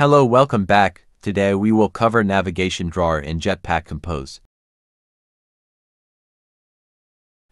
Hello, welcome back. Today we will cover navigation drawer in Jetpack Compose.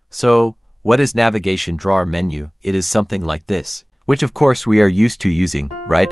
So, what is navigation drawer menu? It is something like this, which of course we are used to using, right?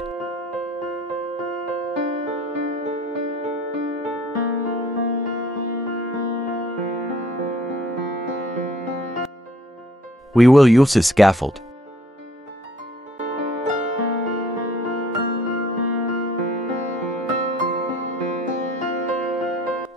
We will use a scaffold.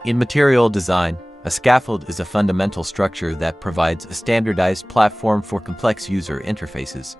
In material design, a scaffold is a fundamental structure that provides a standardized platform for complex user interfaces.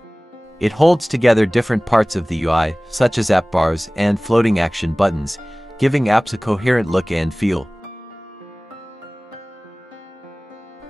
It holds together different parts of the UI, such as app bars and floating action buttons, giving apps a coherent look and feel.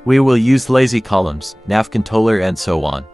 We will use lazy columns, nav controller and so on.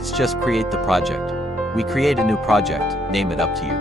Let's just create the project. We create a new project, name it up to you.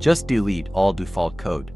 Just delete all default code.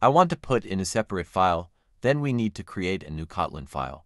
I want to put in a separate file, then we need to create a new Kotlin file.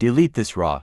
Delete this raw.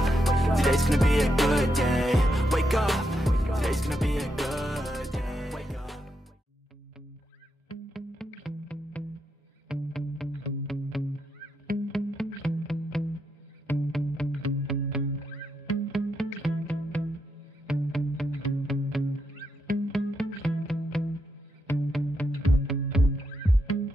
Today's gonna be a good day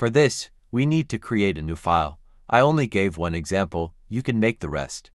For this, we need to create a new file. I only gave one example, you can make the rest.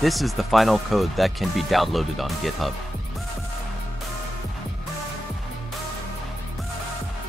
This is the final code that can be downloaded on GitHub.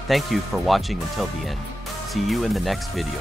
Thank you for watching until the end. See you in the next video.